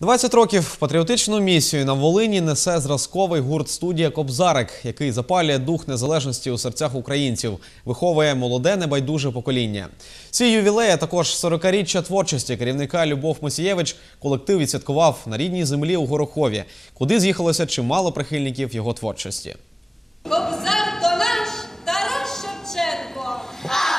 20 років патріотичну місію на Волині несе зразковий гурт студія Кобзарик, який запалює дух незалежності у серцях українців, виховує молоде небайдуже покоління. Ці ювілеї, також 40-річчя творчості керівника Любов Мосієвич колектив відсвяткував на рідній землі у Горохові, куди з'їхалося чимало прихильників його творчості.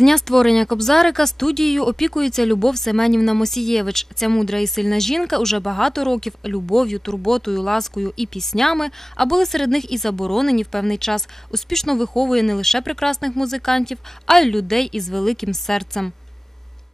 Дня створення Кобзарика студією опікується Любов Семенівна Мосієвич. Ця мудра і сильна жінка уже багато років любов'ю, турботою, ласкою і піснями, а були серед них і заборонені в певний час, успішно виховує не лише прекрасних музикантів, а й людей із великим серцем.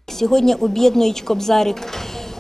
Сьогодні об'єднують Кобзарик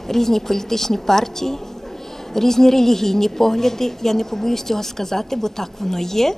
різні політичні партії, різні релігійні погляди. Я не побоюсь цього сказати, бо так воно є.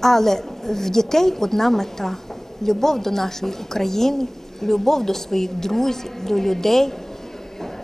Але в дітей одна мета любов до нашої України, любов до своїх друзів, до людей.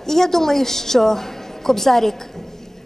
І я думаю, що Кобзарік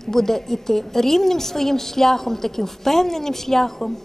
буде йти рівним своїм шляхом, таким впевненим шляхом,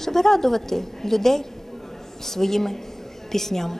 щоб радувати людей своїми піснями.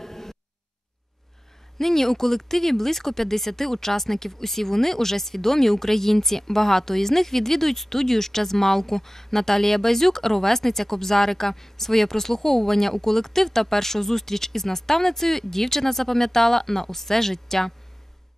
Нині у колективі близько 50 учасників. Усі вони уже свідомі українці. Багато із них відвідують студію ще з малку. Наталія Базюк – ровесниця Кобзарика. Своє прослуховування у колектив та першу зустріч із наставницею дівчина запам'ятала на усе життя.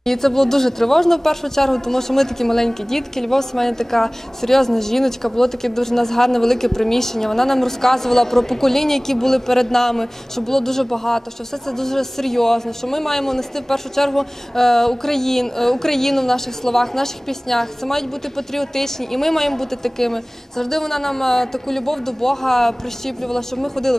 І це було дуже тривожно в першу чергу, тому що ми такі маленькі дітки. Любов Семенівна така серйозна жіночка, було таке дуже нас гарне велике приміщення. Вона нам розказувала про покоління, які були перед нами, що було дуже багато, що все це дуже серйозно, що ми маємо нести в першу чергу е, Україн, е, Україну в наших словах, в наших піснях. Це мають бути патріотичні, і ми маємо бути такими. Завжди вона нам е, таку любов до Бога прищіплювала, щоб ми ходили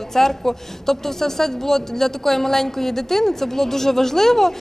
в церкву. Тобто, це все було для такої маленької дитини. Це було дуже важливо.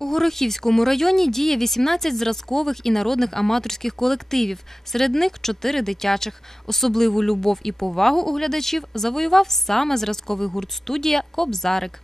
У Горохівському районі діє 18 зразкових і народних аматорських колективів, серед них 4 дитячих. Особливу любов і повагу у глядачів завоював саме зразковий гурт студія Кобзарик.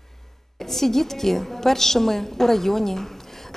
Ці дітки першими у районі,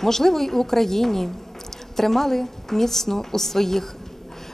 можливо, й в Україні, тримали міцно у своїх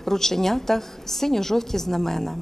рученятах синьо-жовті знамена.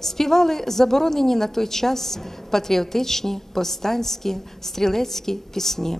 Співали заборонені на той час патріотичні, повстанські, стрілецькі пісні.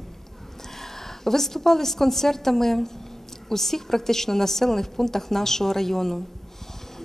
Виступали з концертами у всіх практично населених пунктах нашого району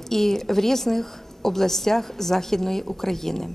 і в різних областях Західної України.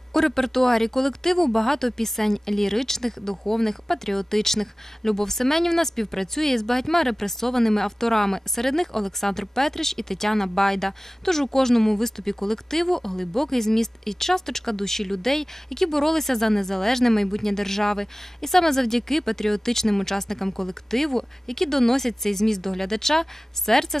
У репертуарі колективу багато пісень ліричних, духовних, патріотичних. Любов Семенівна співпрацює із багатьма репресованими авторами. Серед них Олександр Петрич і Тетяна Байда. Тож у кожному виступі колективу глибокий зміст і часточка душі людей, які боролися за незалежне майбутнє держави. І саме завдяки патріотичним учасникам колективу, які доносять цей зміст до глядача, серце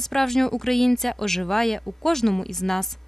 справжнього українця оживає у кожному із нас.